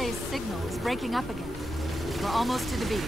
Relay's signal is breaking up again. We're almost to the beam.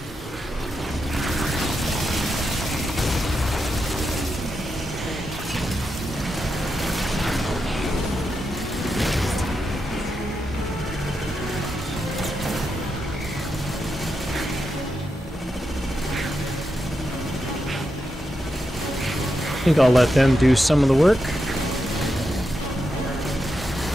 I think I'll let them do some of the work.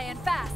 Relay and fast.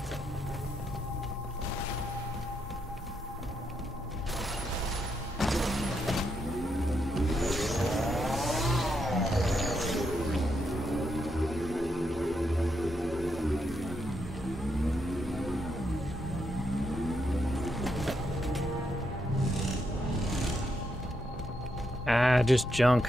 Ah, just junk.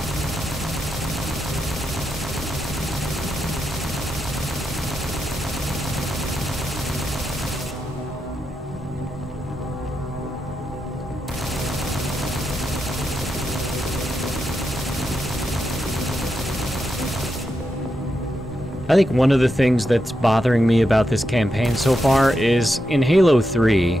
I think one of the things that's bothering me about this campaign so far is in Halo 3,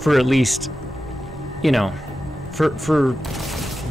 for at least, you know, for for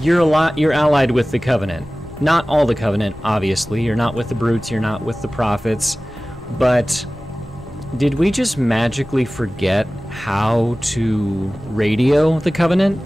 you're a lot you're allied with the Covenant. Not all the Covenant, obviously. You're not with the brutes, you're not with the prophets, but did we just magically forget how to radio the Covenant?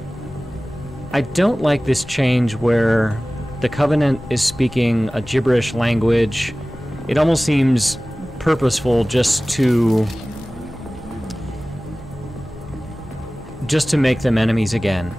I don't like this change where the Covenant is speaking a gibberish language. It almost seems purposeful just to just to make them enemies again.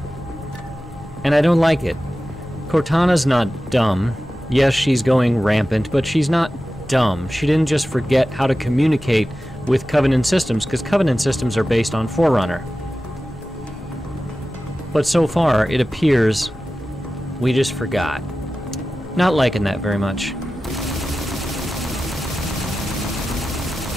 And I don't like it. Cortana's not dumb. Yes, she's going rampant, but she's not dumb. She didn't just forget how to communicate with Covenant systems, because Covenant systems are based on Forerunner. But so far, it appears we just forgot. Not liking that very much.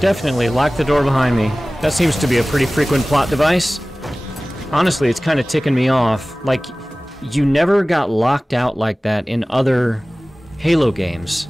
Definitely lock the door behind me. That seems to be a pretty frequent plot device. Honestly, it's kind of ticking me off. Like, you never got locked out like that in other Halo games.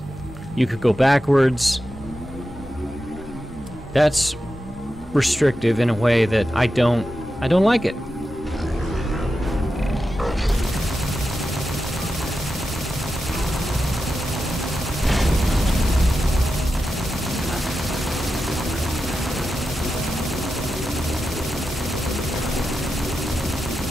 You could go backwards. That's restrictive in a way that I don't I don't like it.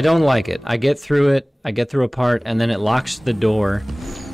I don't like it. I get through it, I get through a part, and then it locks the door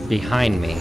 behind me.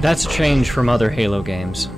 That's a change from other Halo games.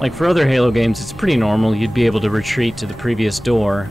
Like for other Halo games, it's pretty normal. You'd be able to retreat to the previous door.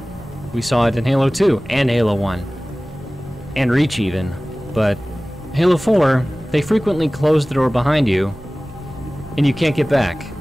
We saw it in Halo 2 and Halo 1. And Reach even. But Halo 4, they frequently close the door behind you, and you can't get back.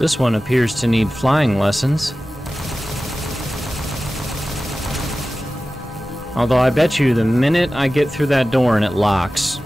This one appears to need flying lessons. Although I bet you the minute I get through that door and it locks,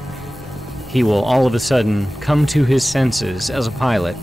he will all of a sudden come to his senses as a pilot.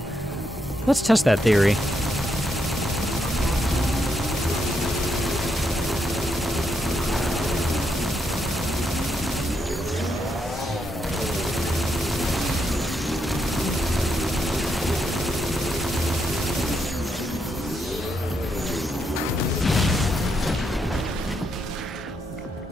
Let's test that theory.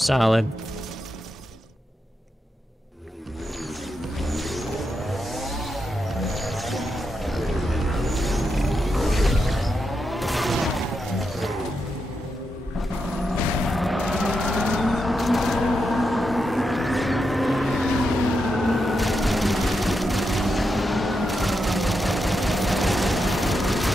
Solid.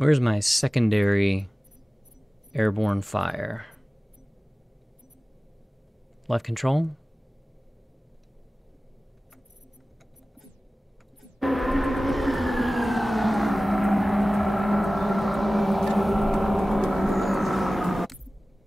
Where's my secondary airborne fire? Left control?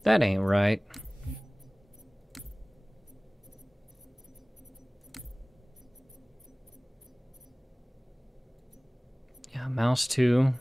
That ain't right. Yeah, mouse 2.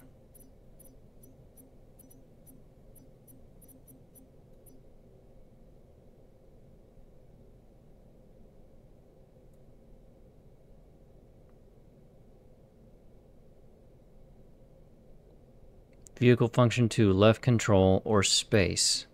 Vehicle function 2, left control or space.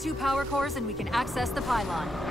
Two power cores and we can access the pylon.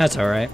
That's alright.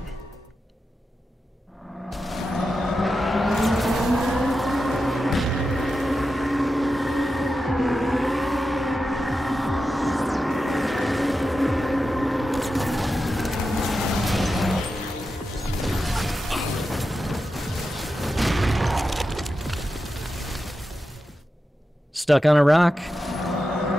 Stuck on a rock?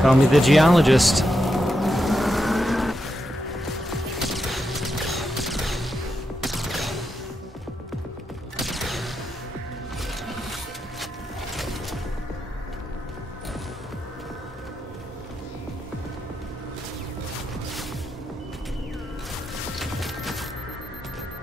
Call me the geologist.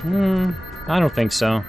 Hmm, I don't think so.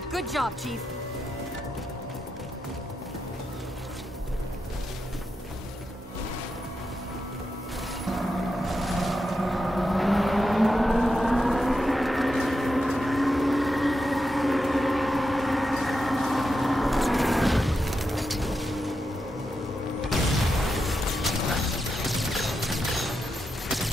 Core. Good job, Chief.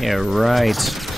Yeah, right.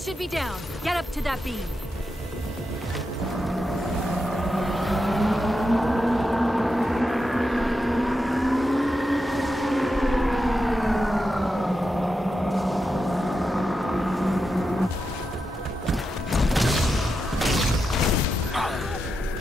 Should be down. Get up to that beam.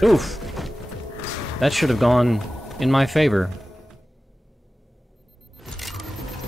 Oof. That should have gone in my favor.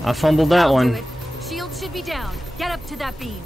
I fumbled that one. Shield should be down. Get up to that beam.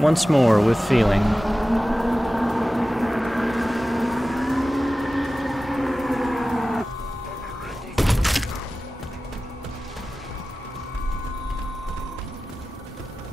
Once more with feeling.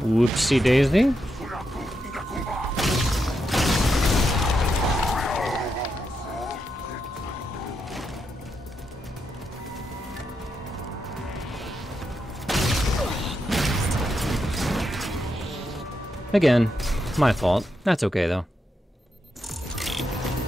Whoopsie daisy. Again, my fault. That's okay though.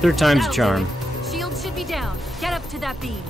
Third time's a charm. Shield should be down. Get up to that beam.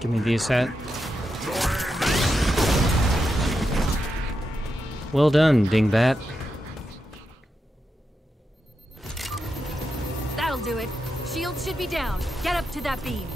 Give me the set. Well done, Dingbat. That'll do it. Shield should be down. Get up to that beam.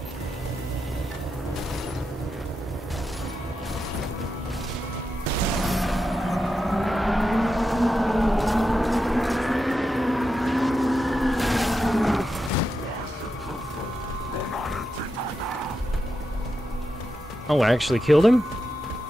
Oh, I actually killed him?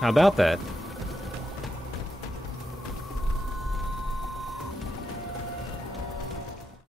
How about that?